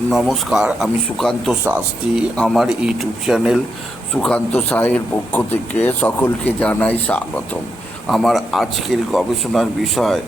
নমস্কার, আমি সুকান্ত শাস্ত্রী। আমার ইউটিউব চ্যানেল সুকান্ত সাহের পক্ষ থেকে সকলকে জানাই স্বাগতম। আমার আজকের গবেষণার বিষয়,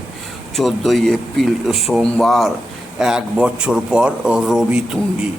চোদ্দোই এপ্রিল সোমবার, এক বছর পর রবি তুঙ্গি।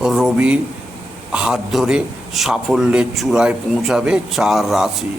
রবি হাত ধরে সাফল্যের চূড়ায় পৌঁছাবে চার রাশি।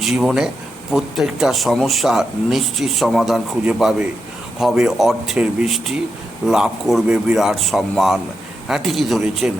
জীবনে প্রত্যেকটা সমস্যা নিশ্চিত সমাধান খুঁজে পাবে। হবে অর্থের বৃষ্টি লাভ করবে বিরাট সম্মান। হ্যাঁ ঠিকই ধরেছেন।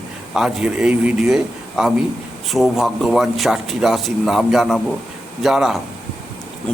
আজকের এই ভিডিওয়ে আমি সৌভাগ্যবান চারটি রাশির নাম জানাব, যারা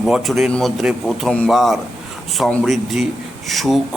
বছরের মধ্যে প্রথমবার সমৃদ্ধি, সুখ,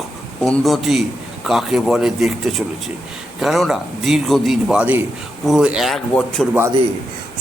উন্নতি কাকে বলে দেখতে চলেছে। কেননা দীর্ঘদিন বাদে, পুরো এক বছর বাদে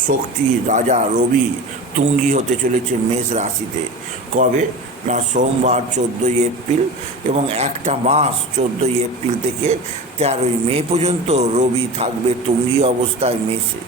শক্তি, রাজা, রবি তুঙ্গি হতে চলেছে মেষ রাশিতে। কবে? না, সোমবার, চোদ্দোই এপ্রিল এবং একটা মাস চোদ্দোই এপ্রিল থেকে তেরোই মে পর্যন্ত রবি থাকবে তুঙ্গি অবস্থায় মেষে।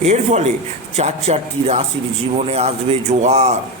এর ফলে চার চারটি রাশির জীবনে আসবে জোয়ার।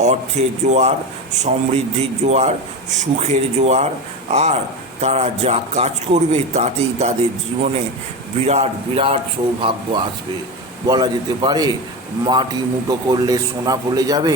অর্থের জোয়ার, সমৃদ্ধির জোয়ার, সুখের জোয়ার আর তারা যা কাজ করবে তাতেই তাদের জীবনে বিরাট বিরাট সৌভাগ্য আসবে। বলা যেতে পারে মাটি মুটো করলে সোনা ফলে যাবে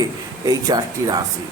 এই চারটি রাশি।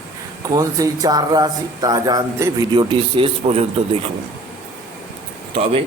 কোন সেই চার রাশি? তা জানতে ভিডিওটি শেষ পর্যন্ত দেখুন। তবে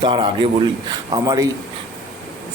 তার আগে বলি, আমার এই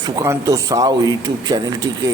সুকান্ত সাউ ইউটিউব চ্যানেলটিকে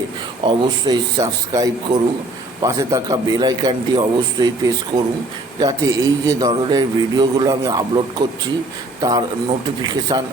অবশ্যই সাবস্ক্রাইব করুন, পাশে থাকা বেল আইকনটি অবশ্যই প্রেস করুন, যাতে এই যে ধরনের ভিডিওগুলো আমি আপলোড করছি, তার নোটিফিকেশান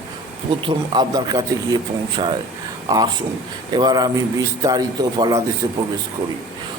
প্রথম আপনার কাছে গিয়ে পৌঁছায়। আসুন, এবার আমি বিস্তারিত ফলাদেশে প্রবেশ করি।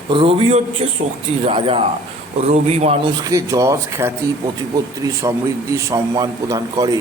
রবি হচ্ছে শক্তির রাজা। রবি মানুষকে যশ, খ্যাতি, প্রতিপত্তি, সমৃদ্ধি, সম্মান প্রদান করে।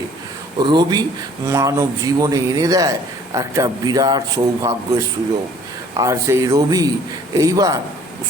রবি মানব জীবনে এনে দেয় একটা বিরাট সৌভাগ্যের সুযোগ। আর সেই রবি এইবার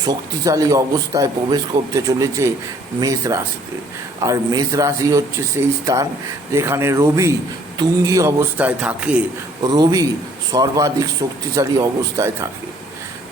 শক্তিশালী অবস্থায় প্রবেশ করতে চলেছে মেষ রাশিতে। আর মেষ রাশি হচ্ছে সেই স্থান যেখানে রবি তুঙ্গি অবস্থায় থাকে, রবি সর্বাধিক শক্তিশালী অবস্থায় থাকে।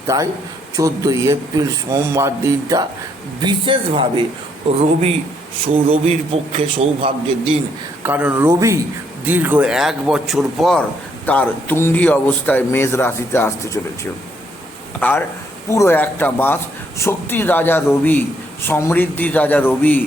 তাই চোদ্দোই এপ্রিল সোমবার দিনটা বিশেষভাবে রবি রবির পক্ষে সৌভাগ্যের দিন। কারণ রবি দীর্ঘ এক বছর পর তার তুঙ্গি অবস্থায় মেষ রাশিতে আসতে চলেছে আর পুরো একটা মাস শক্তির রাজা রবি, সমৃদ্ধির রাজা রবি,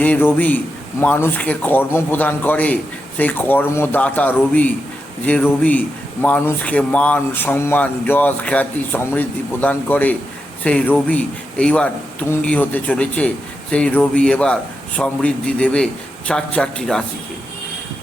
যে রবি মানুষকে কর্ম প্রদান করে সেই কর্মদাতা রবি, যে রবি মানুষকে মান, সম্মান, যশ, খ্যাতি, সমৃদ্ধি প্রদান করে, সেই রবি এইবার তুঙ্গি হতে চলেছে। সেই রবি এবার সমৃদ্ধি দেবে চার চারটি রাশিকে।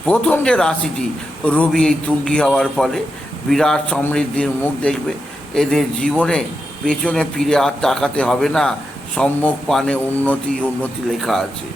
প্রথম যে রাশিটি, রবি এই তুঙ্গি হওয়ার ফলে বিরাট সমৃদ্ধির মুখ দেখবে। এদের জীবনে পেছনে ফিরে আর তাকাতে হবে না। সম্মুখ পানে উন্নতি উন্নতি লেখা আছে।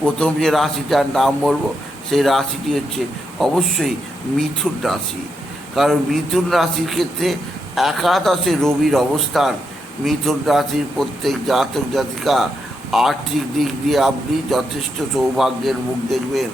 প্রথম যে রাশিটার নাম বলব সেই রাশিটি হচ্ছে অবশ্যই মিথুন রাশি। কারণ মিথুন রাশির ক্ষেত্রে একাদশে রবির অবস্থান। মিথুন রাশির প্রত্যেক জাতক জাতিকা আর্থিক দিক দিয়ে আপনি যথেষ্ট সৌভাগ্যের মুখ দেখবেন।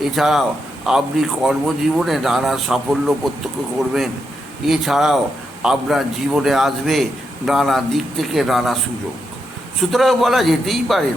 এছাড়াও আপনি কর্মজীবনে নানা সাফল্য প্রত্যক্ষ করবেন। এছাড়াও আপনার জীবনে আসবে নানা দিক থেকে নানা সুযোগ। সুতরাং বলা যেতেই পারে,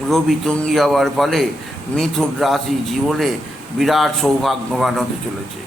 রবি তুঙ্গি হওয়ার ফলে মিথুন রাশি জীবনে বিরাট সৌভাগ্যবান হতে চলেছে।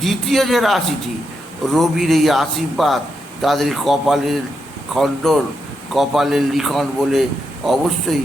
দ্বিতীয় যে রাশিটি, রবির এই আশীর্বাদ তাদের কপালের খণ্ডন কপালের লিখন বলে অবশ্যই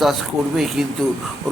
চাষ করবে, কিন্তু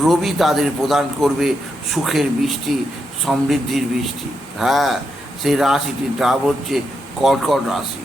রবি তাদের প্রদান করবে সুখের বৃষ্টি, সমৃদ্ধির বৃষ্টি। হ্যাঁ সেই রাশিটির নাম হচ্ছে কর্কট রাশি।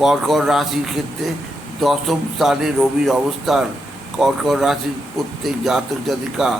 কর্কট রাশির ক্ষেত্রে দশম স্থানে রবির অবস্থান কর্কট রাশির প্রত্যেক জাতক জাতিকা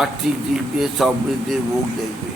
আর্থিক দিক দিয়ে সমৃদ্ধির মুখ দেখবে।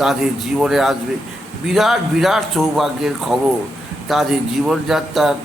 তাদের জীবনে আসবে বিরাট বিরাট সৌভাগ্যের খবর। তাদের জীবনযাত্রার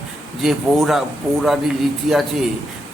যে পৌরা, পৌরাণিক রীতি আছে,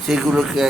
সেগুলোকে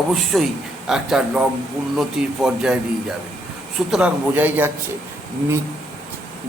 অবশ্যই একটা নব উন্নতির পর্যায়ে নিয়ে যাবে। সুতরাং বোঝাই যাচ্ছে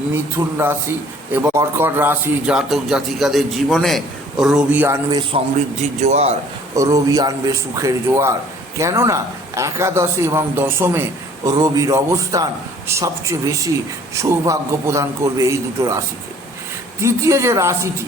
মিথুন রাশি এবং কর্কট রাশি জাতক জাতিকাদের জীবনে রবি আনবে সমৃদ্ধির জোয়ার, রবি আনবে সুখের জোয়ার। কেননা একাদশে এবং দশমে রবির অবস্থান সবচেয়ে বেশি সৌভাগ্য প্রদান করবে এই দুটো রাশিকে। তৃতীয় যে রাশিটি,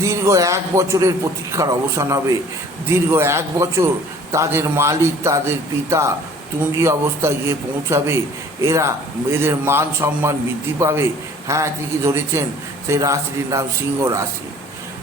দীর্ঘ এক বছরের প্রতীক্ষার অবসান হবে। দীর্ঘ এক বছর তাদের মালিক, তাদের পিতা তুঙ্গি অবস্থায় গিয়ে পৌঁছাবে। এরা এদের মান সম্মান বৃদ্ধি পাবে। হ্যাঁ ঠিকই ধরেছেন, সেই রাশিটির নাম সিংহ রাশি।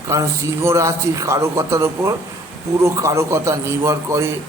কারণ সিংহ রাশির কারকতার ওপর পুরো কারকতা নির্ভর করে।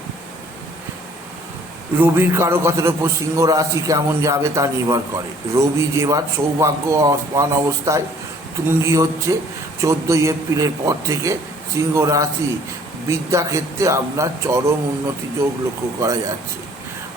রবির কারকতার ওপর সিংহ রাশি কেমন যাবে তা নির্ভর করে। রবি যেবার সৌভাগ্য সৌভাগ্যবান অবস্থায় তুঙ্গি হচ্ছে। চোদ্দোই এপ্রিলের পর থেকে সিংহ রাশি বিদ্যাক্ষেত্রে আপনার চরম উন্নতি যোগ লক্ষ্য করা যাচ্ছে।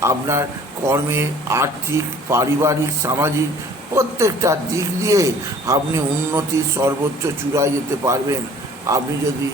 আপনার কর্মে, আর্থিক, পারিবারিক, সামাজিক প্রত্যেকটা দিক দিয়ে আপনি উন্নতির সর্বোচ্চ চূড়ায় যেতে পারবেন। আপনি যদি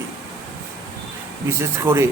বিশেষ করে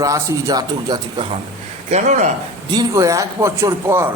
রাশি জাতক জাতিকা হন। কেননা দীর্ঘ এক বছর পর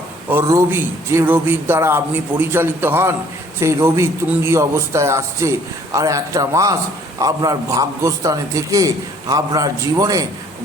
রবি, যে রবির দ্বারা আপনি পরিচালিত হন, সেই রবি তুঙ্গি অবস্থায় আসছে। আর একটা মাস আপনার ভাগ্যস্থানে থেকে আপনার জীবনে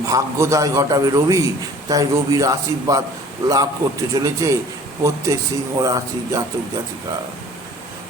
ভাগ্যদায় ঘটাবে রবি। তাই রবির আশীর্বাদ লাভ করতে চলেছে। প্রত্যেক সিংহ রাশি, জাতক জাতিকা।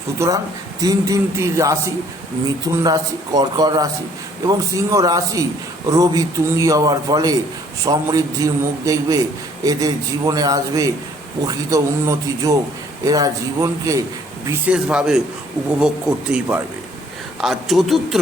সুতরাং তিন তিনটি রাশি, মিথুন রাশি, কর্কট রাশি এবং সিংহ রাশি রবি তুঙ্গি হওয়ার ফলে সমৃদ্ধির মুখ দেখবে, এদের জীবনে আসবে প্রকৃত উন্নতি যোগ। এরা জীবনকে বিশেষভাবে উপভোগ করতেই পারবে। আর চতুর্থ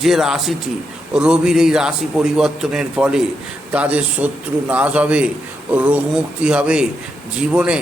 যে রাশিটি রবির এই রাশি পরিবর্তনের ফলে তাদের শত্রু নাশ হবে রোগমুক্তি হবে। জীবনে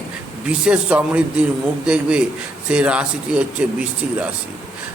বিশেষ সমৃদ্ধির মুখ দেখবে সেই রাশিটি হচ্ছে বৃশ্চিক রাশি।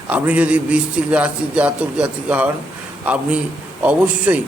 আপনি যদি বৃশ্চিক রাশির জাতক জাতিকা হন, আপনি অবশ্যই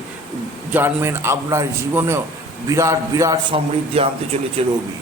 জানবেন আপনার জীবনেও বিরাট বিরাট সমৃদ্ধি আনতে চলেছে রবি।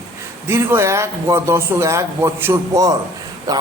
দীর্ঘ এক দশক, এক বছর পর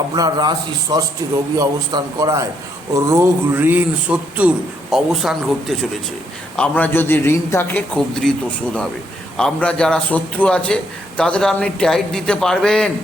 আপনার রাশি ষষ্ঠী রবি অবস্থান করায় রোগ ঋণ শত্রুর অবসান ঘটতে চলেছে। আমরা যদি ঋণ থাকে, খুব দ্রুত শোধ হবে। আমরা যারা শত্রু আছে, তাদের আপনি টাইট দিতে পারবেন।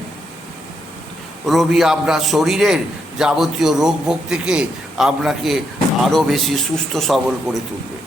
রবি আপনার শরীরের যাবতীয় রোগ ভোগ থেকে আপনাকে আরও বেশি সুস্থ, সবল করে তুলবে।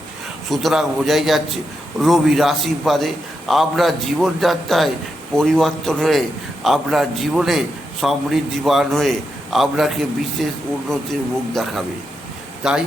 সুতরাং বোঝাই যাচ্ছে, রবি রাশিবাদে আপনার জীবনযাত্রায় পরিবর্তন হয়ে, আপনার জীবনে সমৃদ্ধিবান হয়ে আপনাকে বিশেষ উন্নতির মুখ দেখাবে। তাই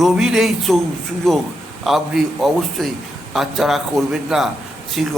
রবির এই সুযোগ আপনি অবশ্যই হাতছাড়া করবেন না সিংহ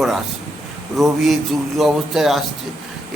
রবি এই দুর্গ অবস্থায় আসছে।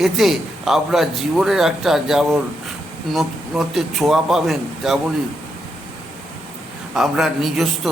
এতে আপনার জীবনের একটা যেমন নতুনত্বের ছোঁয়া পাবেন তেমনই আপনার নিজস্ব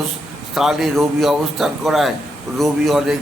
স্থানে রবি অবস্থান করায় রবি অনেক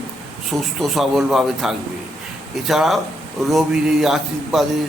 সুস্থ, সবলভাবে থাকবে। এছাড়াও রবির এই আশীর্বাদে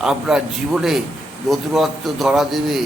আপনার জীবনে নতুনত্ব ধরা দেবে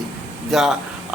যা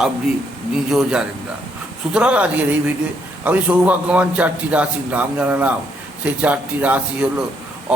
আপনি নিজেও জানেন না। সুতরাং আজকের এই ভিডিও আমি সৌভাগ্যবান চারটি রাশির নাম জানালাম সেই চারটি রাশি হলো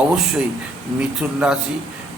অবশ্যই মিথুন রাশি,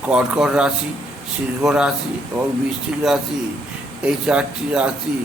কর্কট রাশি, সিংহ রাশি এবং বৃশ্চিক রাশি। এই চারটি রাশি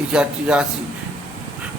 এই চারটি রাশি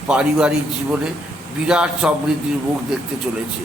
পারিবারিক জীবনে বিরাট সমৃদ্ধির মুখ দেখতে চলেছে।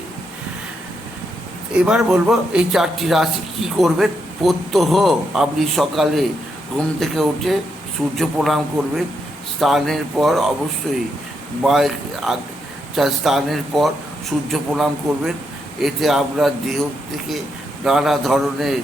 এবার বলব, এই চারটি রাশি কি করবেন? প্রত্যহ আপনি সকালে ঘুম থেকে উঠে সূর্য প্রণাম করবেন। স্নানের পর অবশ্যই বা স্নানের পর সূর্য প্রণাম করবেন। এতে আপনার দেহ থেকে নানা ধরনের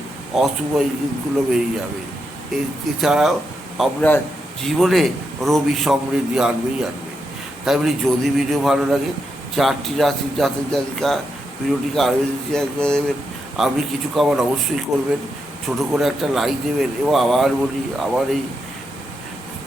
অশুভ ইঙ্গিতগুলো বেরিয়ে যাবে। এছাড়াও আপনার জীবনে রবি সমৃদ্ধি আনবেই আনবে। তাই বলি, যদি ভিডিও ভালো লাগে, চারটি রাশির জাতক জাতিকা ভিডিওটিকে আরও দেবেন। আপনি কিছু কামান অবশ্যই করবেন। ছোট করে একটা লাইক দেবেন, এবং আবার বলি আমার এই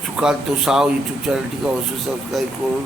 সুকান্ত সাউ ইউটিউব চ্যানেলটিকে অবশ্যই সাবস্ক্রাইব করুন,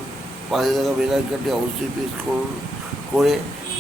পাশে থাকা বেলাইকানটি অবশ্যই প্রেস করুন, করে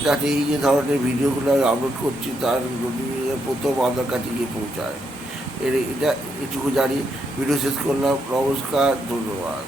যাতে এই যে ধরনের ভিডিওগুলো আমি আপলোড করছি, তার নোটিফিকেশন প্রথম আপনার কাছে গিয়ে পৌঁছায়। এটা এটুকু জানি ভিডিও শেষ করলাম। নমস্কার, ধন্যবাদ।